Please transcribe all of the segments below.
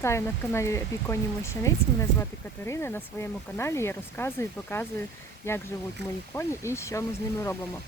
Вітаю на каналі Віконі Мощаниць. Мене звати Катерина. На своєму каналі я розказую і показую, як живуть мої коні і що ми з ними робимо.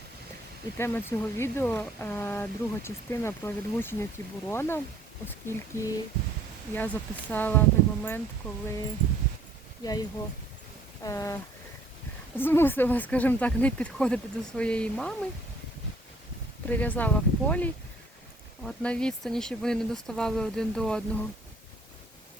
І тема цього відео е, друга частина про відлучення Тібурона, оскільки я записала той момент, коли я його е, змусила, скажімо так, не підходити до своєї мами. Прив'язала в полі. От на відстані, щоб вони не доставали один до одного.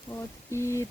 От, і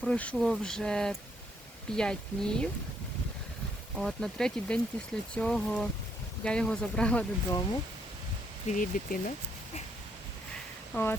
пройшло вже 5 днів. От, на третій день після цього я його забрала додому. Привіт, дитина. От.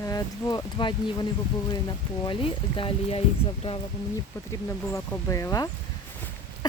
Е, Дво, два дні вони побули на полі. Далі я їх забрала, бо мені потрібна була кобила.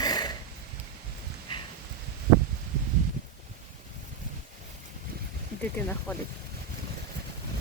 Дитина ходить.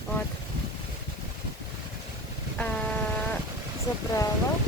От. Е, забрала,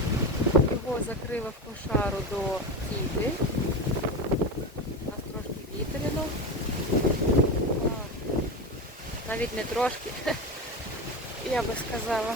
його закрила в кошару до тіби. У нас трошки вітряно. Навіть не трошки, я би сказала.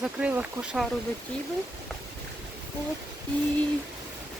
Закрила в кошару до тіби. От, і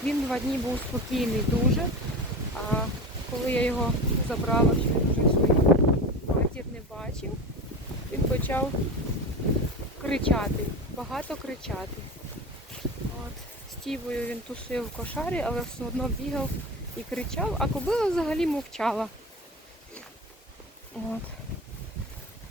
він два дні був спокійний дуже. А коли я його забрала, що він вже своїх матір не бачив, він почав кричати, багато кричати. От, Стівою він тусив в кошарі, але все одно бігав і кричав, а кобила взагалі мовчала. От.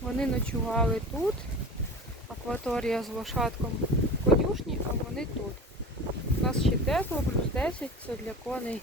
Вони ночували тут, акваторія з лошадком в конюшні, а вони тут. У нас ще тепло, плюс 10, це для коней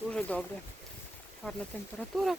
дуже добре. Гарна температура.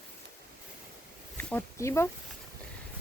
От тіба,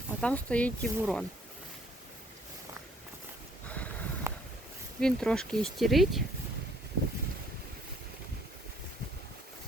а там стоїть тібурон. Він трошки істерить.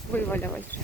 Вивалялась вже.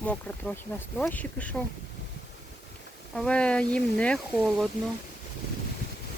Мокро трохи на строщі пішов. Але їм не холодно.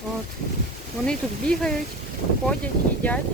От. Вони тут бігають, ходять, їдять.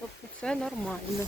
Тобто це нормально.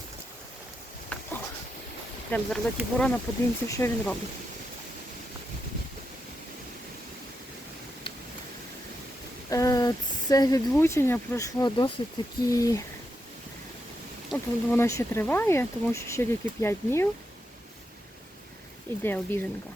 Йдемо зараз до Тібурона, подивимося, що він робить. Це відлучення пройшло досить такі. Ну, тут воно ще триває, тому що ще тільки 5 днів. Іде обіженка.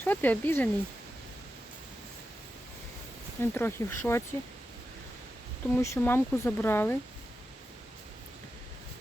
Що ти обіжений? Він трохи в шоці, тому що мамку забрали.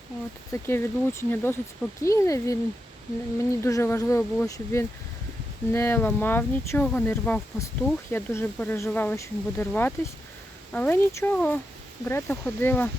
От, таке відлучення досить спокійне. Він, мені дуже важливо було, щоб він не ламав нічого, не рвав пастух. Я дуже переживала, що він буде рватись. Але нічого, Грета ходила.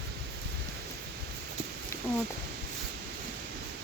От.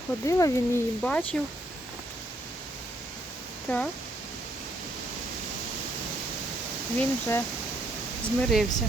Ходила, він її бачив. Так. Він вже змирився.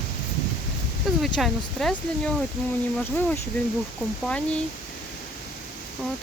Це, звичайно, стрес для нього, тому мені важливо, щоб він був в компанії. От.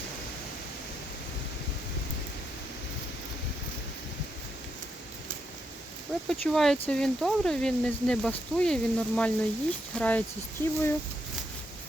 Але почувається він добре, він не, не бастує, він нормально їсть, грається з тівою.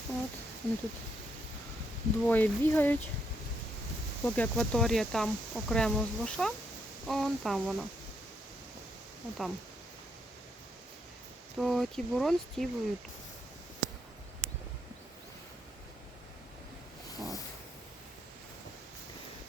От. Вони тут двоє бігають. Поки акваторія там окремо з лоша, он там вона. Отам. То тібурон з тівою. тут.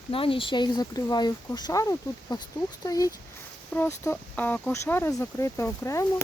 На ніч я їх закриваю в кошару, тут пастух стоїть просто, а кошара закрита окремо.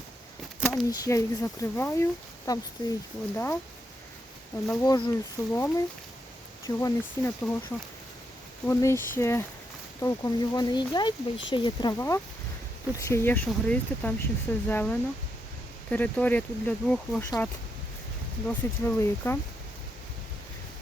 На ніч я їх закриваю, там стоїть вода, наложую соломи, чого не сіна, того що вони ще толком його не їдять, бо ще є трава, тут ще є що гризти, там ще все зелено. Територія тут для двох лошад досить велика.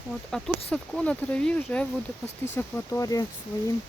От, а тут в садку на траві вже буде пастись акваторія своїм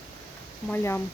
малям.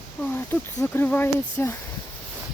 О, тут закривається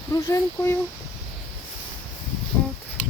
пружинкою. От.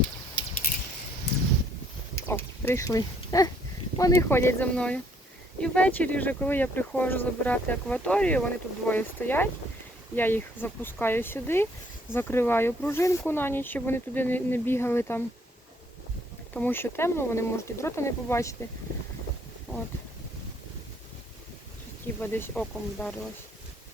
О, прийшли. Вони ходять за мною. І ввечері, вже, коли я приходжу забирати акваторію, вони тут двоє стоять. Я їх запускаю сюди, закриваю пружинку на ніч, щоб вони туди не бігали там. тому що темно, вони можуть і дрота не побачити. От. Хіба десь оком вдарилось.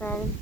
Правильно.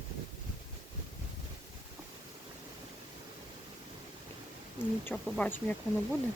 Нічого, побачимо, як воно буде.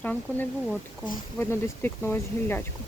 Зранку не було такого. Видно, десь тикнулось гіллячку.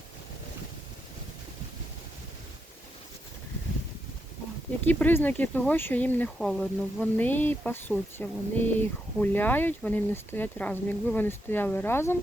От. Які признаки того, що їм не холодно? Вони пасуться, вони гуляють, вони не стоять разом. Якби вони стояли разом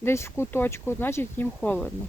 десь в куточку, значить їм холодно.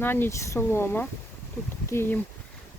На ніч солома. Тут такий їм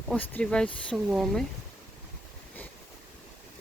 острівець соломи,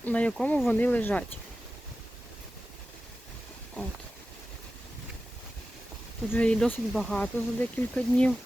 на якому вони лежать. От. Тут вже її досить багато за декілька днів.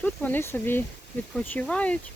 Тут вони собі відпочивають,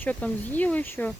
що там з'їли, що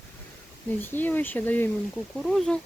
не з'їли, ще даю їм кукурузу,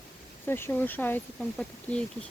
це що лишається, там патики якісь.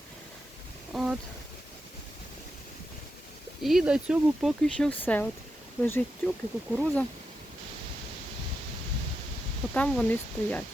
От. І на цьому поки що все. От лежить тюк і кукуруза. Отам вони стоять.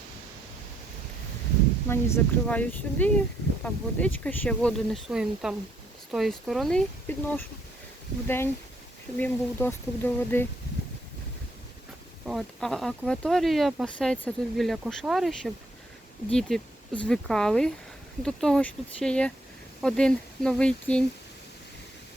Ніч закриваю сюди, там водичка, ще воду несу їм там з тої сторони підношу в день, щоб їм був доступ до води. От, а акваторія пасеться тут біля кошари, щоб діти звикали до того, що тут ще є один новий кінь.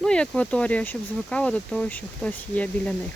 Ну і акваторія, щоб звикала до того, що хтось є біля них.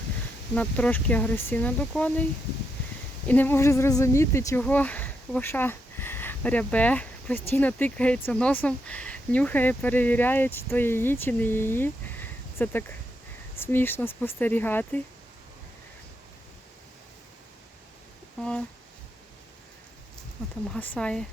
Вона трошки агресивна до коней і не може зрозуміти, чого воша рябе, постійно тикається носом, нюхає, перевіряє, чи то її, чи не її. Це так смішно спостерігати. О, О там гасає.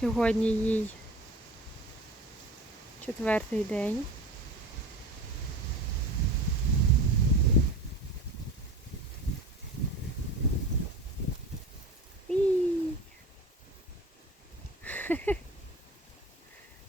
Сьогодні їй четвертий день.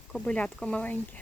Кобилятко маленьке.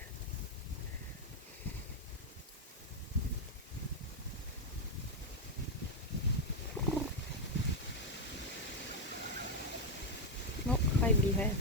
Ну, хай бігає.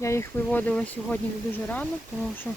Я їх виводила сьогодні дуже рано, тому що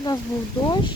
у нас був дощ,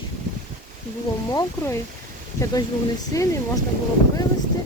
було мокро, і ще дощ був не сильний, можна було вивезти.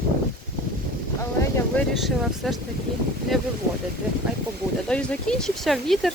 Але я вирішила все ж таки не виводити, а й побуде. Дощ закінчився, вітер,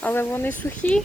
але вони сухі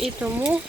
і тому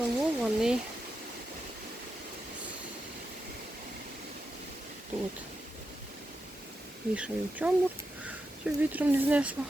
тому вони тут. Вішаю чомур, щоб вітром не знесло.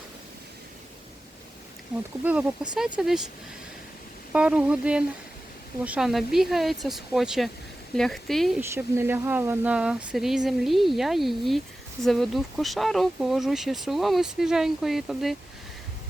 От, кубила попасеться десь пару годин. Лоша набігається, схоче лягти, і щоб не лягала на сирій землі, я її заведу в кошару, положу ще соломи свіженької туди.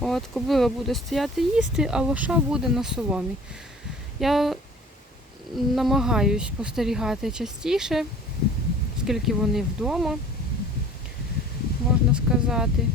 От, Кобила буде стояти їсти, а лоша буде на соломі. Я намагаюсь спостерігати частіше, оскільки вони вдома, можна сказати.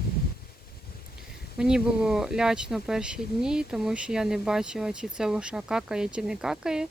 Мені було лячно перші дні, тому що я не бачила, чи це лоша какає, чи не какає.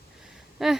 Ех.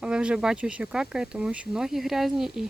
Але вже бачу, що какає, тому що ноги грязні і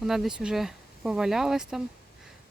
вона десь вже повалялась там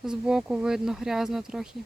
збоку, видно, грязно трохи.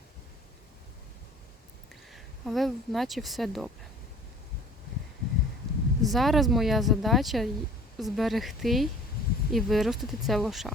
Але наче все добре. Зараз моя задача зберегти і виростити це лоша.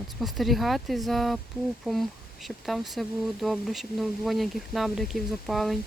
От, спостерігати за пупом, щоб там все було добре, щоб не було ніяких набряків, запалень.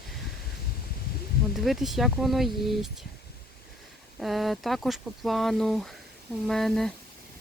От, дивитись, як воно їсть. Е, також по плану у мене,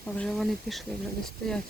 а вже вони пішли, вже не стоять.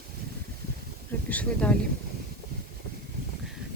Вже пішли далі.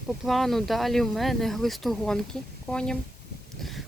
По плану далі у мене глистогонки коням.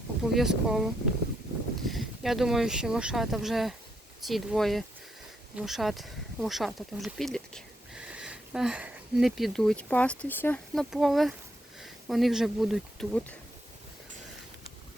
Обов'язково. Я думаю, що лошата вже ці двоє лошат, лошата то вже підлітки, е, не підуть пастися на поле. Вони вже будуть тут.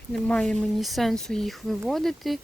Немає мені сенсу їх виводити.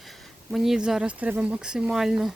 Мені зараз треба максимально,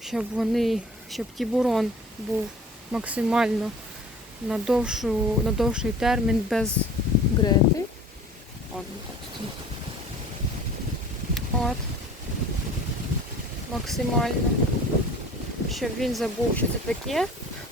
щоб вони щоб тібурон був максимально на, довшу, на довший термін без грети. От так стоїть. От. Максимально. Щоб він забув, що це таке.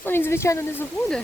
Ну, він, звичайно, не забуде.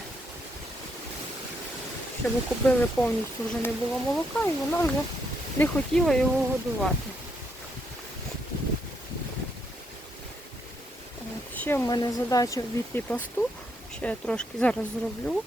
Щоб купили повністю вже не було молока і вона вже не хотіла його годувати. От, ще в мене задача ввійти пастух. Ще я трошки зараз зроблю.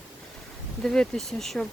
Дивитися, щоб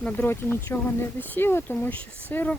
на дроті нічого не висіло, тому що сиро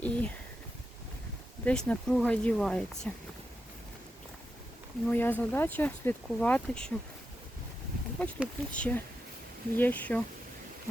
і десь напруга дівається. Моя задача слідкувати, щоб бачите, тут ще є що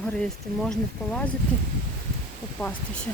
гризти. Можна полазити, попастися.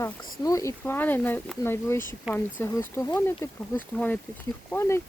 Так, ну і плани, най- найближчі плани це глистогонити, поглистогонити всіх коней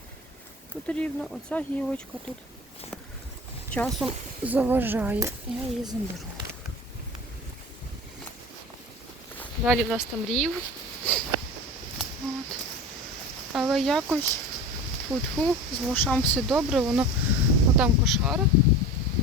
потрібно. Оця гілочка тут часом заважає. Я її заберу. Далі в нас там рів. От. Але якось фу-фу, з вошам все добре, воно отам кошара.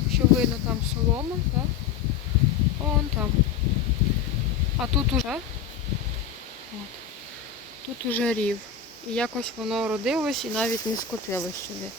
Якщо видно там солома, так? Вон там. А тут уже тут уже рів. І якось воно родилось і навіть не скотилось сюди.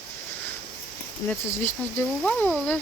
Мене це, звісно, здивувало, але.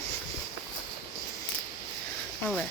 Але.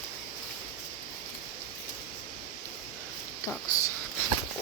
Так.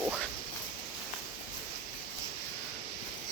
Ох.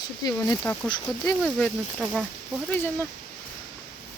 Сюди вони також ходили, видно, трава погризена.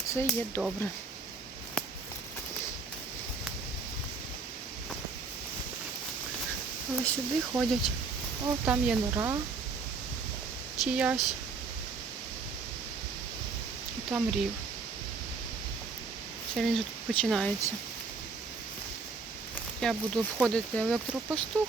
Це є добре. Але сюди ходять. О, там є нора чиясь. І там рів. Це він вже тут починається. Я буду входити електропастух,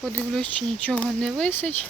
подивлюсь, чи нічого не висить.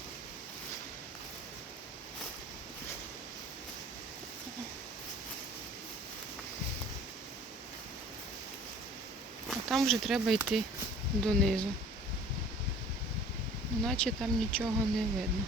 А там вже треба йти донизу. Наче там нічого не видно.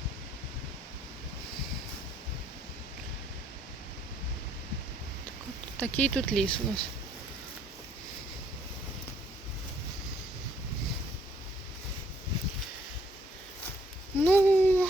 Так от, такий тут ліс у нас. Ну,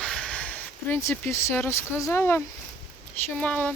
в принципі, все розказала, що мала,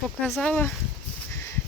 показала.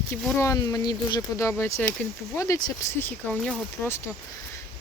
Тібурон мені дуже подобається, як він поводиться. Психіка у нього просто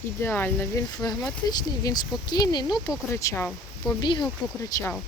ідеальна. Він флегматичний, він спокійний, ну покричав. Побігав, покричав.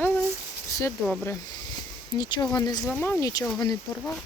Але все добре. Нічого не зламав, нічого не порвав.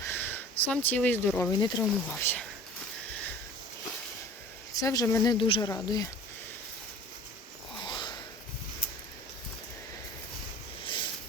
Сам цілий здоровий, не травмувався. Це вже мене дуже радує.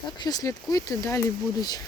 Так що слідкуйте, далі будуть,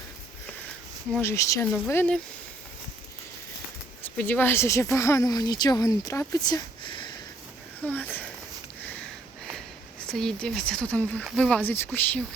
може, ще новини. Сподіваюся, що поганого нічого не трапиться. От. Стоїть, дивиться, хто там ви- вилазить з кущів.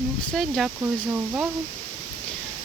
Ну все, дякую за увагу.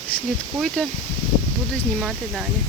Слідкуйте, буду знімати далі.